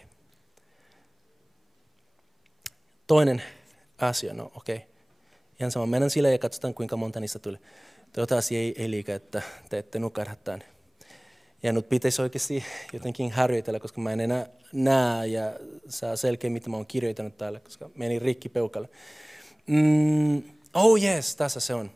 Toinen asia, no okei. Okay. Ihan sama, mennään sille ja katsotaan kuinka monta niistä tulee. Asia ei, ei liikaa, että te ette nukarhattaan. Ja nyt pitäisi oikeasti jotenkin harjoitella, koska mä en enää näe ja saa selkeä, mitä mä oon kirjoittanut täällä, koska meni rikki peukalle. Mm, oh yes, tässä se on.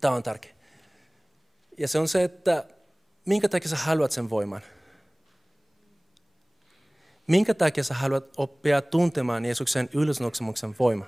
Tämä on tärkeä. Ja se on se, että minkä takia sä haluat sen voiman. Minkä takia sä haluat oppia tuntemaan Jeesuksen ylösnoksemuksen voima?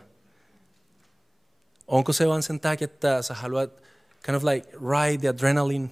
Onko se vain sen takia, että sä haluat kind of like ride the adrenaline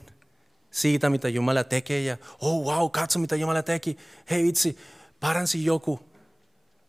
siitä, mitä Jumala tekee ja oh wow, katso mitä Jumala teki. Hei itse, paransi joku.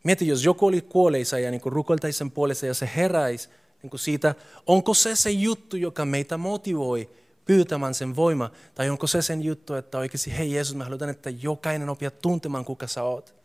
Mieti, jos joku oli kuoleisa ja niin rukoiltaisi sen puolesta ja se heräisi niin siitä, onko se se juttu, joka meitä motivoi pyytämään sen voima, tai onko se sen juttu, että oikeasti, hei Jeesus, mä haluan, että jokainen oppia tuntemaan, kuka sä oot.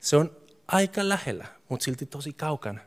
Se on aika lähellä, mutta silti tosi kaukana.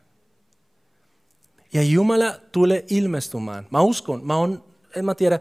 Ja Jumala tulee ilmestymään. Mä uskon, mä on, en mä tiedä,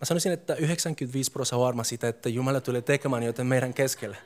mä sanoisin, että 95 prosenttia varma siitä, että Jumala tulee tekemään joten meidän keskellä.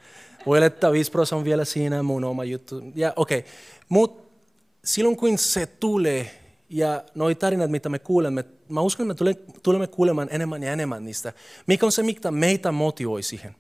Voi olla, että 5 prosenttia on vielä siinä mun oma juttu. Ja okei, okay. mutta silloin kun se tulee, ja noi tarinat, mitä me kuulemme, mä uskon, että me tulemme kuulemaan enemmän ja enemmän niistä. Mikä on se, mikä meitä motivoi siihen?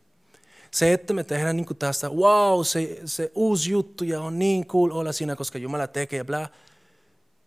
Se, että me tehdään niin tästä, wow, se, se uusi juttu ja on niin cool olla siinä, koska Jumala tekee, bla.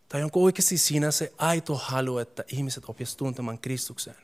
Tai onko oikeasti siinä se aito halu, että ihmiset oppisivat tuntemaan Kristuksen?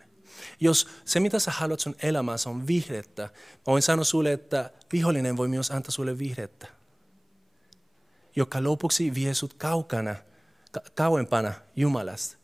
Jos se, mitä sä haluat sun elämässä on vihdettä, mä voin sanoa sulle, että vihollinen voi myös antaa sulle vihdettä, joka lopuksi vie sut kaukana, ka- kauempana Jumalasta.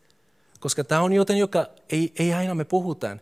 Koska tämä on joten, joka ei, ei aina me puhutaan.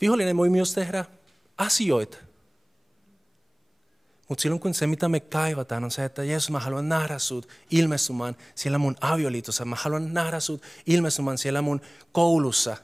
Vihollinen voi myös tehdä asioita, mutta silloin kun se, mitä me kaivataan, on se, että Jeesus, mä haluan nähdä sut ilmestymään siellä mun avioliitossa. Mä haluan nähdä sut ilmestymään siellä mun koulussa.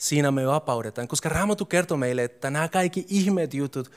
Siinä me vapaudetaan, koska Raamattu kertoo meille, että nämä kaikki ihmeet jutut,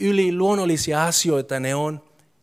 yli luonnollisia asioita, ne on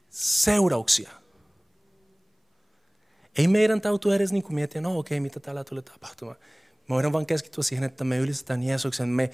seurauksia. Ei meidän tautu edes niin miettiä, no okei, okay, mitä täällä tulee tapahtumaan. Me voidaan vain keskittyä siihen, että me ylistetään Jeesuksen, me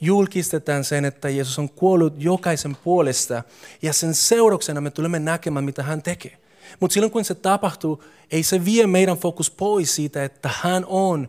julkistetaan sen, että Jeesus on kuollut jokaisen puolesta ja sen seurauksena me tulemme näkemään, mitä hän tekee. Mutta silloin kun se tapahtuu, ei se vie meidän fokus pois siitä, että hän on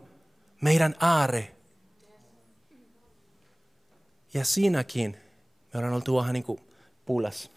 meidän aare. Ja siinäkin me ollaan oltu vähän niin kuin pulas.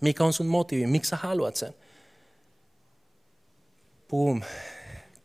Mikä on sun motiivi? Miksi sä haluat sen? Boom.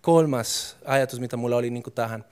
Kolmas ajatus, mitä mulla oli niin kuin tähän.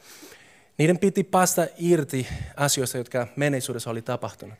Niiden piti päästä irti asioista, jotka menneisyydessä oli tapahtunut.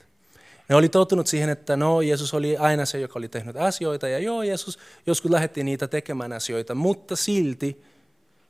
Ne oli tottunut siihen, että no, Jeesus oli aina se, joka oli tehnyt asioita, ja joo, Jeesus joskus lähetti niitä tekemään asioita, mutta silti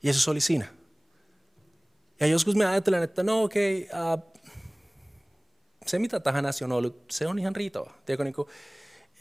Jeesus oli siinä. Ja joskus me ajattelen, että no okei, okay, uh, se mitä tähän asiaan on ollut, se on ihan riitoa. Tiedätkö, niin kuin,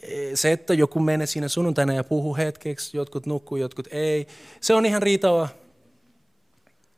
e, se, että joku menee siinä sunnuntaina ja puhuu hetkeksi, jotkut nukkuu, jotkut ei, se on ihan riitoa.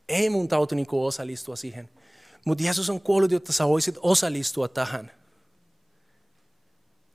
Ei mun tautu niin osallistua siihen. Mutta Jeesus on kuollut, jotta sä voisit osallistua tähän.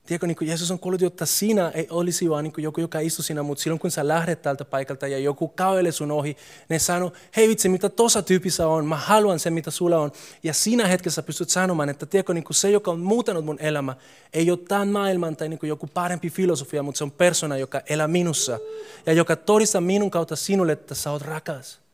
Tiedätkö, niin Jeesus on kuollut, jotta sinä ei olisi vaan niin joku, joka istuu siinä, mutta silloin kun sä lähdet tältä paikalta ja joku kävelee sun ohi, ne sanoo, hei vitsi, mitä tuossa tyypissä on, mä haluan sen, mitä sulla on. Ja siinä hetkessä pystyt sanomaan, että tiedätkö, niin se, joka on muuttanut mun elämä, ei ole tämän maailman tai niin joku parempi filosofia, mutta se on persona, joka elää minussa ja joka todistaa minun kautta sinulle, että sä oot rakas.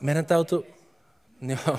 meidän täytyy, joo,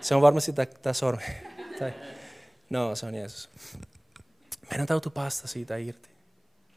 se on varmasti tämä sormi. Tai, no, se on Jeesus. Meidän täytyy päästä siitä irti.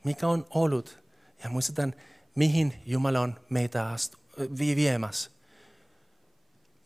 Mikä on ollut? Ja muistetaan, mihin Jumala on meitä astu, viemässä.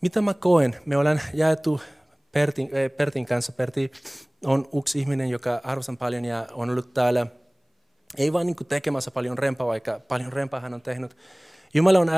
Mitä mä koen? Me ollaan jaettu Pertin, äh, Pertin kanssa. Perti on yksi ihminen, joka arvostan paljon ja on ollut täällä ei vain niin tekemässä paljon rempaa, vaikka paljon rempaa hän on tehnyt, Jumala on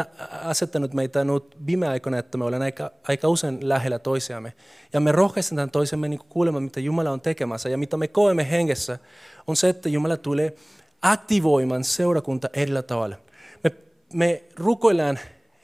asettanut meitä nyt viime aikoina, että me olemme aika, aika usein lähellä toisiamme. Ja me rohkaistetaan toisemme niin kuulemaan, mitä Jumala on tekemässä. Ja mitä me koemme hengessä, on se, että Jumala tulee aktivoimaan seurakunta erillä tavalla. Me, me rukoillaan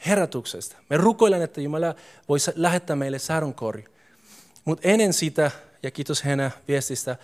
herätyksestä. Me rukoillaan, että Jumala voisi lähettää meille sarunkori. Mutta ennen sitä, ja kiitos Henä viestistä,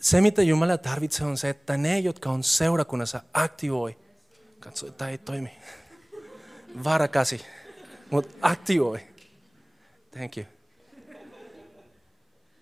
se mitä Jumala tarvitsee on se, että ne, jotka on seurakunnassa, aktivoi Katso, tämä ei toimi. Varakasi, mutta aktivoi. Thank you.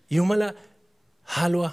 Jumala haluaa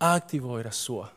aktivoida sua.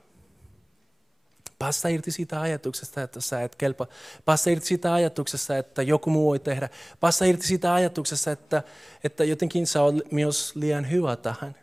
Päästä irti siitä ajatuksesta, että sä et kelpa. Päästä irti siitä ajatuksesta, että joku muu voi tehdä. Päästä irti siitä ajatuksesta, että, että jotenkin sä oot myös liian hyvä tähän.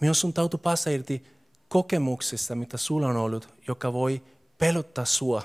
Myös sun täytyy päästä irti kokemuksista, mitä sulla on ollut, joka voi pelottaa sua,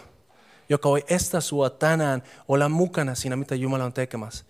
joka voi estää sua tänään olla mukana siinä, mitä Jumala on tekemässä.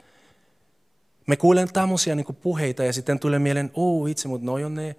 Me kuulen tämmöisiä niin puheita ja sitten tulee mieleen, oh itse, mutta noi on ne,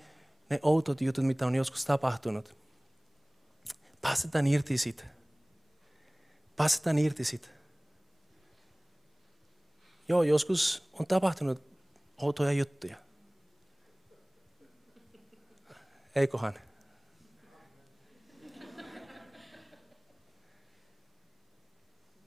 ne outot jutut, mitä on joskus tapahtunut. Päästetään irti siitä. Päästetään irti siitä. Joo, joskus on tapahtunut outoja juttuja. Eikohan?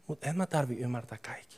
Mutta en mä tarvi ymmärtää kaikki.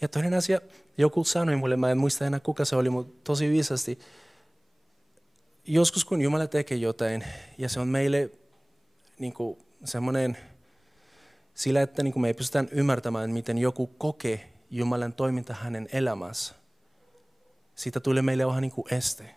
Ja toinen asia, joku sanoi mulle, mä en muista enää kuka se oli, mutta tosi viisasti, joskus kun Jumala tekee jotain, ja se on meille niin semmoinen, sillä että niin me ei pystytä ymmärtämään, miten joku kokee Jumalan toiminta hänen elämässä, siitä tulee meille vähän niin kuin este.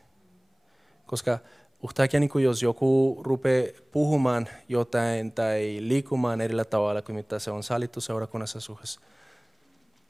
Koska yhtäkkiä niin kuin jos joku rupeaa puhumaan jotain tai liikumaan erillä tavalla kuin mitä se on sallittu seurakunnassa suhdessa,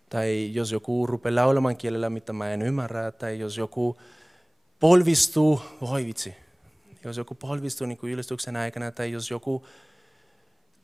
tai jos joku rupeaa laulamaan kielellä, mitä mä en ymmärrä, tai jos joku polvistuu, voi vitsi, jos joku polvistuu niin kuin ylistyksen aikana, tai jos joku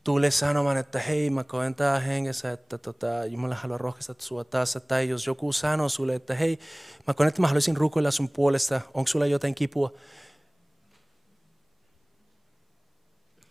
tulee sanomaan, että hei, mä koen tää hengessä, että tota, Jumala haluaa rohkaista sua taas. Tai jos joku sanoo sulle, että hei, mä koen, että mä haluaisin rukoilla sun puolesta, onko sulla jotain kipua?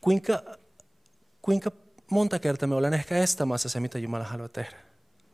Kuinka, kuinka monta kertaa me ollaan ehkä estämässä se, mitä Jumala haluaa tehdä?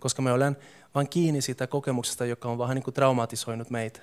Koska me ollaan vain kiinni siitä kokemuksesta, joka on vähän niin kuin traumatisoinut meitä.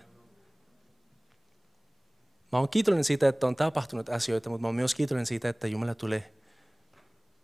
Mä oon kiitollinen siitä, että on tapahtunut asioita, mutta mä oon myös kiitollinen siitä, että Jumala tulee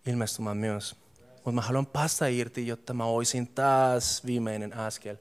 ilmestymään myös. Mutta mä haluan päästä irti, jotta mä olisin taas viimeinen askel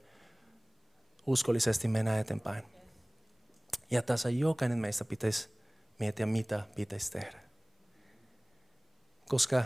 uskollisesti mennä eteenpäin. Ja tässä jokainen meistä pitäisi miettiä, mitä pitäisi tehdä. Koska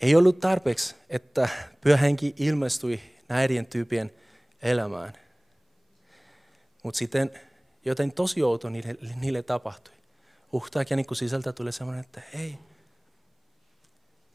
ei ollut tarpeeksi, että pyöhenki ilmestyi näiden tyypien elämään. Mutta sitten joten tosi outo niille, niille tapahtui. Uhtaak niin sisältä tuli semmoinen, että hei,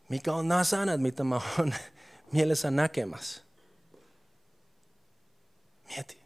mikä on nämä sanat, mitä mä oon mielessä näkemässä? Mieti.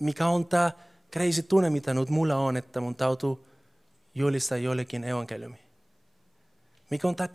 Mikä on tämä crazy tunne, mitä nyt mulla on, että mun tautuu julistaa jollekin evankeliumi? Mikä on tämä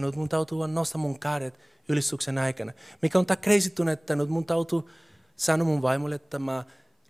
nyt mun tautuu nostaa mun kädet ylistyksen aikana? Mikä on tämä nyt mun tautuu sanoa mun vaimolle, että mä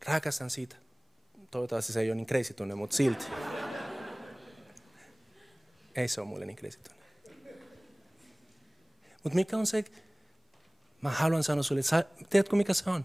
rakastan siitä? Toivottavasti se ei ole niin crazy tunne, mutta silti. ei se ole mulle niin crazy tunne. Mutta mikä on se, mä haluan sanoa sulle, että tiedätkö mikä se on?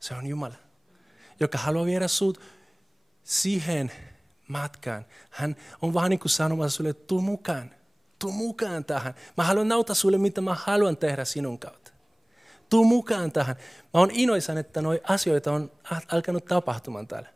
Se on Jumala, joka haluaa viedä sut siihen matkaan. Hän on vähän niin kuin sanomassa sulle, että tuu mukaan, tuu mukaan tähän. Mä haluan nauttaa sulle, mitä mä haluan tehdä sinun kautta. Tuu mukaan tähän. Mä oon iloisan, että noi asioita on alkanut tapahtumaan täällä.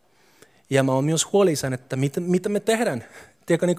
Ja mä oon myös huolissani, että mitä, mitä me tehdään. Tiedätkö, niin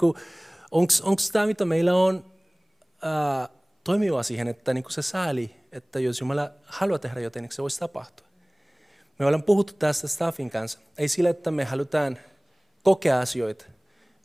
onko tämä, mitä meillä on, ää, toimiva siihen, että niin se sääli, että jos Jumala haluaa tehdä jotain, niin se voisi tapahtua. Me ollaan puhuttu tästä staffin kanssa. Ei sillä, että me halutaan kokea asioita,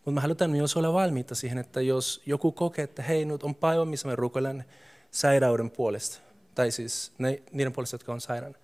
mutta me halutaan myös olla valmiita siihen, että jos joku kokee, että hei, nyt on päivä, missä me rukoillaan sairauden puolesta, tai siis ne, niiden puolesta, jotka on sairaana.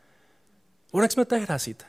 Voidaanko me tehdä sitä?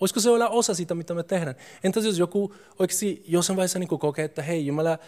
Voisiko se olla osa sitä, mitä me tehdään? Entäs jos joku oikeasti jossain vaiheessa niin kokee, että hei, Jumala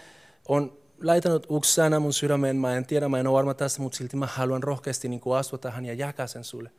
on laitanut yksi sana mun sydämeen, mä en tiedä, mä en ole varma tästä, mutta silti mä haluan rohkeasti niin astua tähän ja jakaa sen sulle.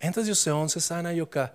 Entäs jos se on se sana, joka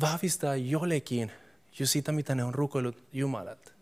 vahvistaa jollekin jo sitä, mitä ne on rukoillut Jumalat?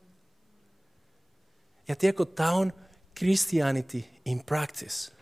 Ja tiedätkö, tämä on Christianity in practice.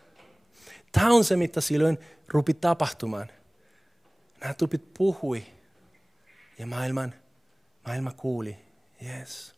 Tämä on se, mitä silloin rupi tapahtumaan. Nämä tupit puhui ja maailman, maailma kuuli. Yes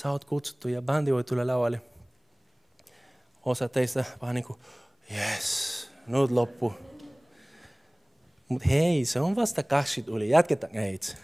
sä oot kutsuttu ja bändi voi tulla lavalle. Osa teistä vähän niin kuin, yes, nyt loppu. Mutta hei, se on vasta 20 yli, jatketaan itse.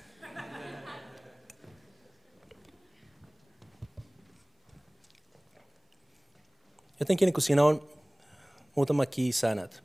Jotenkin kun siinä on muutama key-sanat.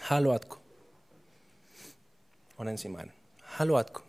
Haluatko? On ensimmäinen. Haluatko?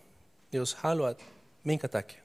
Jos haluat, minkä takia?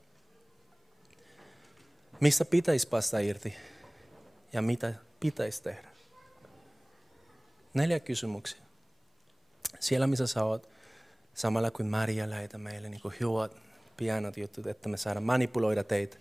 Mistä pitäisi päästä irti ja mitä pitäisi tehdä? Neljä kysymyksiä. Siellä, missä sä oot, samalla kuin Maria lähetä meille niin hyvät, pianot jutut, että me saadaan manipuloida teitä.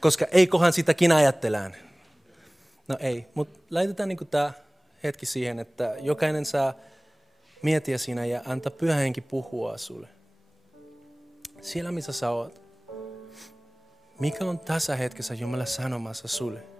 Koska ei kohan sitäkin ajattelaan. No ei, mutta laitetaan niin tämä hetki siihen, että jokainen saa miettiä siinä ja antaa pyhä puhua sulle. Siellä, missä sä oot, mikä on tässä hetkessä Jumala sanomassa sulle?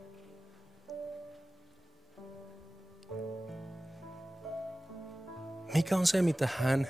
mikä on se, mitä hän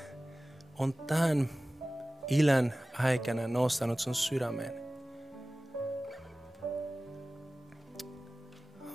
on tämän ilän aikana nostanut sun sydämeen.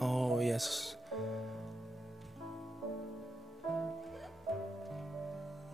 Oh Jeesus.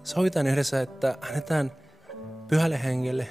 Sovitaan yhdessä, että annetaan pyhälle hengelle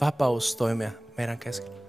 vapaus toimia meidän keskellä.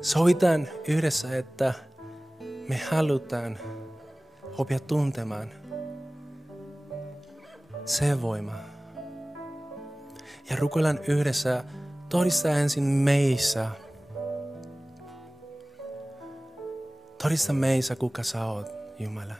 Sovitaan yhdessä, että me halutaan opia tuntemaan – se voima. Ja rukoillaan yhdessä todistaa ensin meissä. Todista meissä, kuka sä oot, Jumala.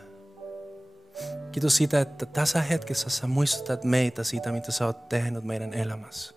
Kiitos siitä, että tässä hetkessä sä muistutat meitä siitä, mitä sä oot tehnyt meidän elämässä.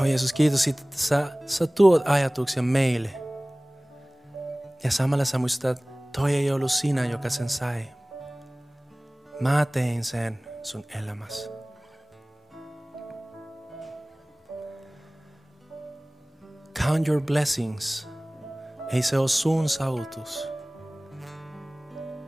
Oh Jeesus, kiitos siitä, että sä, sä tuot ajatuksia meille. Ja samalla sä muistutat, toi ei ollut sinä, joka sen sai. Mä tein sen sun elämässä. Count your blessings. Ei se ole sun saavutus.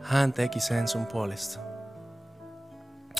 Hän teki sen sun puolesta.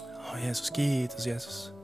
Oh Jeesus, kiitos Jeesus.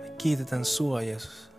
Me kiitetään sua Jeesus.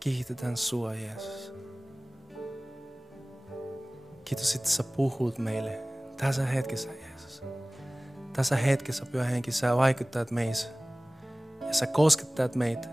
Kiitetään sua Jeesus. Kiitos, että sä puhut meille tässä hetkessä Jeesus. Tässä hetkessä Pyhä Henki, sä vaikuttat meissä. Ja sä koskettat meitä.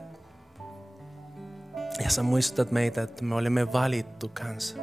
Ja sä muistutat meitä, että me olemme valittu kanssa.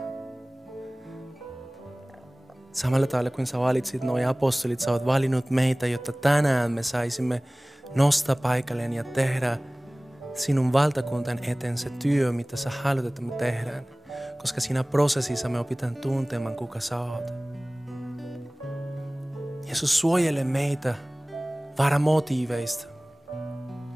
Samalla tavalla kuin sä valitsit nuo apostolit, sä oot valinnut meitä, jotta tänään me saisimme nostaa paikalleen ja tehdä sinun valtakuntan eteen se työ, mitä sä haluat, että me tehdään. Koska siinä prosessissa me opitaan tuntemaan, kuka sä oot. Jeesus suojele meitä varamotiiveista.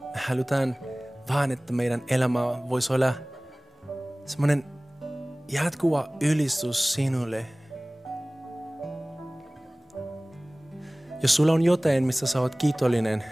Me halutaan vaan, että meidän elämä voisi olla semmoinen jatkuva ylistys sinulle. Jos sulla on jotain, missä sä oot kiitollinen,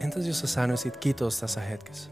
entäs jos sä sanoisit kiitos tässä hetkessä?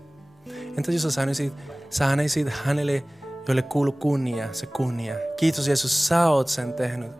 Entäs jos sä sanoisit, sanoisit hänelle, jolle kuuluu kunnia, se kunnia. Kiitos Jeesus, sä oot sen tehnyt.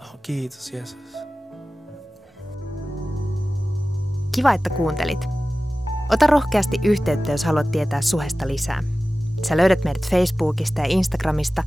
Oh, kiitos Jeesus. Kiva, että kuuntelit. Ota rohkeasti yhteyttä, jos haluat tietää Suhesta lisää. Sä löydät meidät Facebookista ja Instagramista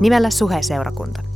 nimellä Suhe-seurakunta.